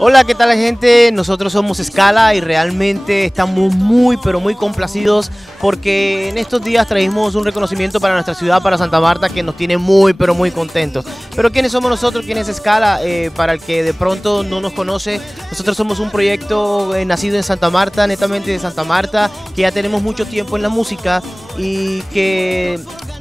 Hola, ¿qué tal gente? Nosotros somos Scala y realmente estamos muy pero muy complacidos porque en estos días traímos un reconocimiento para nuestra ciudad, para Santa Marta, que nos tiene muy pero muy contentos. Pero ¿quiénes somos nosotros? ¿Quién es Scala? Eh, para el que de pronto no nos conoce, nosotros somos un proyecto eh, nacido en Santa Marta, netamente de Santa Marta, que ya tenemos mucho tiempo en la música y que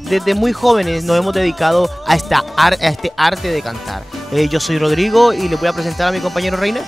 desde muy jóvenes nos hemos dedicado a, esta a este arte de cantar. Eh, yo soy Rodrigo y les voy a presentar a mi compañero Reina.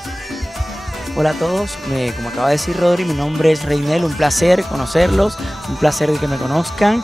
Hola a todos, como acaba de decir Rodri, mi nombre es Reinel, un placer conocerlos, un placer de que me conozcan.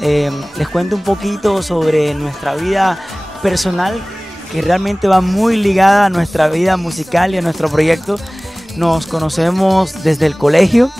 Em, les cuento un poquito sobre nuestra vida personal, que realmente va muy ligada a nuestra vida musical y a nuestro proyecto. Nos conocemos desde el colegio,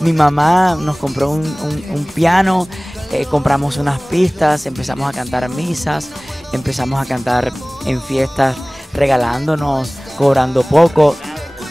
mi mamá nos compró un piano, eh, compramos unas pistas, empezamos a cantar misas, empezamos a cantar en fiestas regalándonos, cobrando poco,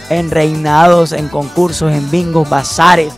en reinados, en concursos, en bingos, bazares.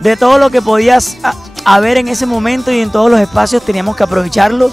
De todo lo que podías haber en ese momento y en todos los espacios teníamos que aprovecharlo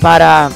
para,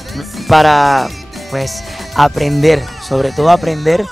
para pues aprender, sobre todo aprender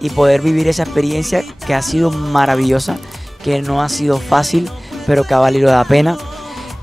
y poder vivir esa experiencia que ha sido maravillosa, que no ha sido fácil, pero que ha valido la pena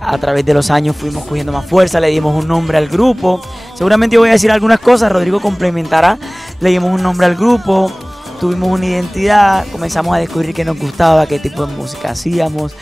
a través de los años fuimos cogiendo más fuerza, le dimos un nombre al grupo. Seguramente yo voy a decir algunas cosas, Rodrigo complementará. Le dimos un nombre al grupo, tuvimos una identidad, comenzamos a descubrir qué nos gustaba, qué tipo de música hacíamos,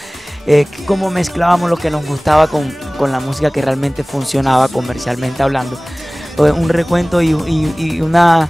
eh, cómo mezclábamos lo que nos gustaba con, la música que realmente funcionaba comercialmente hablando. Un recuento y, una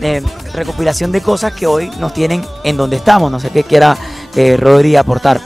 eh, recopilación de cosas que hoy nos tienen en donde estamos. No sé qué quiera eh, Rodri aportar.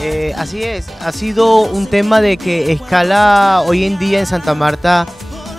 Eh, así es, ha sido un tema de que Escala hoy en día en Santa Marta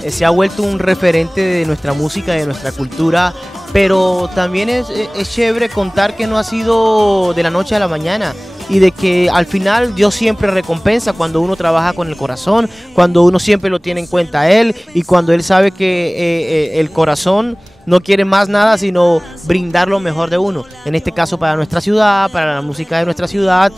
eh, se ha vuelto un referente de nuestra música, de nuestra cultura, pero también es, es chévere contar que no ha sido de la noche a la mañana y de que al final Dios siempre recompensa cuando uno trabaja con el corazón, cuando uno siempre lo tiene en cuenta a Él y cuando Él sabe que eh, el corazón no quiere más nada sino brindar lo mejor de uno. En este caso para nuestra ciudad, para la música de nuestra ciudad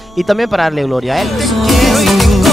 y también para darle gloria a Él.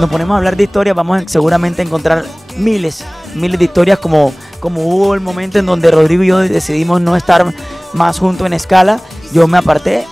Nos ponemos a hablar de historia, vamos seguramente a encontrar miles, miles de historias como como hubo el momento en donde Rodrigo y yo decidimos no estar más juntos en escala, yo me aparté,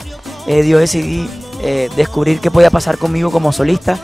eh, yo decidí eh, descubrir qué podía pasar conmigo como solista,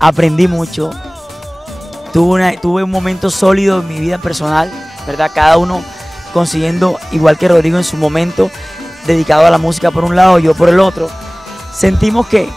aprendí mucho, tuve, tuve un momento sólido en mi vida personal, ¿verdad? Cada uno consiguiendo, igual que Rodrigo en su momento, dedicado a la música por un lado, yo por el otro, sentimos que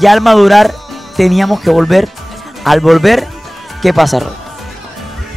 ya al madurar teníamos que volver, al volver, ¿qué pasa, Rodrigo?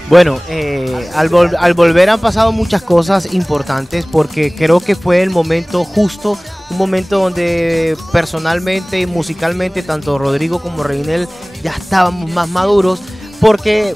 Bueno, eh, al, volver han pasado muchas cosas importantes porque creo que fue el momento justo, un momento donde personalmente y musicalmente tanto Rodrigo como Reinel ya estábamos más maduros porque,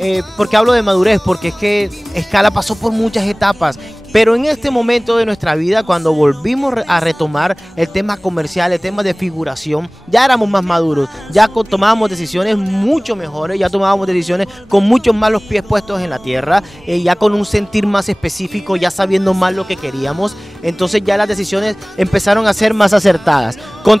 eh, porque hablo de madurez, porque es que Escala pasó por muchas etapas pero en este momento de nuestra vida, cuando volvimos a retomar el tema comercial, el tema de figuración, ya éramos más maduros, ya tomábamos decisiones mucho mejores, ya tomábamos decisiones con muchos más los pies puestos en la tierra, eh, ya con un sentir más específico, ya sabiendo más lo que queríamos. Entonces ya las decisiones empezaron a ser más acertadas. Con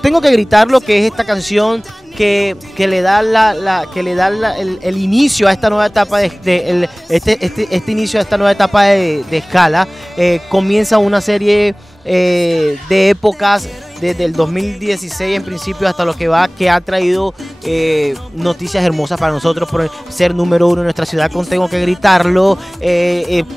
Tengo que gritar lo que es esta canción que, le da la, que le da el, inicio a esta nueva etapa de, este, este, este, inicio a esta nueva etapa de, escala eh, comienza una serie eh, de épocas desde el 2016 en principio hasta lo que va, que ha traído eh, noticias hermosas para nosotros por ser número uno en nuestra ciudad, con tengo que gritarlo,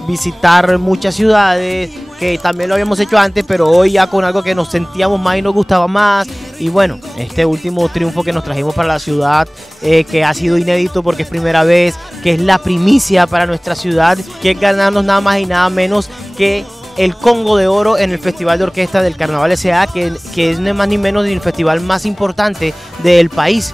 visitar muchas ciudades, que también lo habíamos hecho antes, pero hoy ya con algo que nos sentíamos más y nos gustaba más. Y bueno, este último triunfo que nos trajimos para la ciudad, eh, que ha sido inédito porque es primera vez, que es la primicia para nuestra ciudad, que es ganarnos nada más y nada menos que el Congo de Oro en el Festival de Orquesta del Carnaval S.A., que, que es ni más ni menos el festival más importante del país.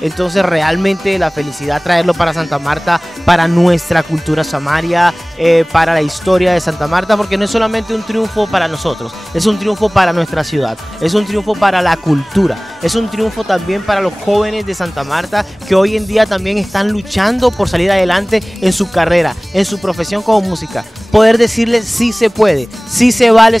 Entonces realmente la felicidad traerlo para Santa Marta, para nuestra cultura samaria, eh, para la historia de Santa Marta, porque no es solamente un triunfo para nosotros, es un triunfo para nuestra ciudad, es un triunfo para la cultura, es un triunfo también para los jóvenes de Santa Marta que hoy en día también están luchando por salir adelante en su carrera, en su profesión como música poder decirles sí se puede, sí se vale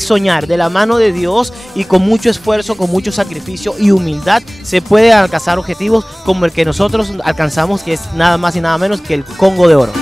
soñar de la mano de Dios y con mucho esfuerzo, con mucho sacrificio y humildad se puede alcanzar objetivos como el que nosotros alcanzamos, que es nada más y nada menos que el Congo de Oro.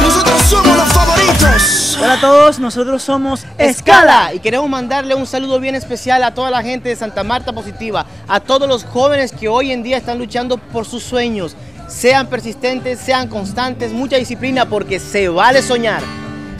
nosotros somos los favoritos. Hola a todos, nosotros somos Escala y queremos mandarle un saludo bien especial a toda la gente de Santa Marta Positiva, a todos los jóvenes que hoy en día están luchando por sus sueños. Sean persistentes, sean constantes, mucha disciplina porque se vale soñar.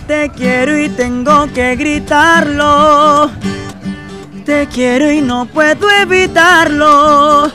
Te quiero y tengo que gritarlo. Te quiero y no puedo evitarlo.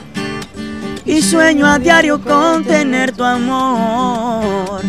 Y sueño a diario con tener tu amor.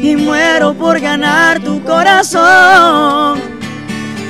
Y muero por ganar tu corazón.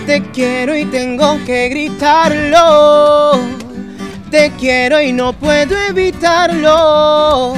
Te quiero y tengo que gritarlo. Te quiero y no puedo evitarlo.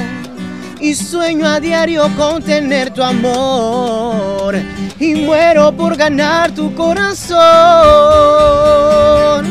Y sueño a diario con tener tu amor. Y muero por ganar tu corazón.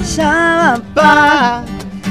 Shabba,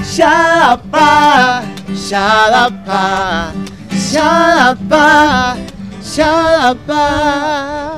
shabba, shabba, shabba, shabba.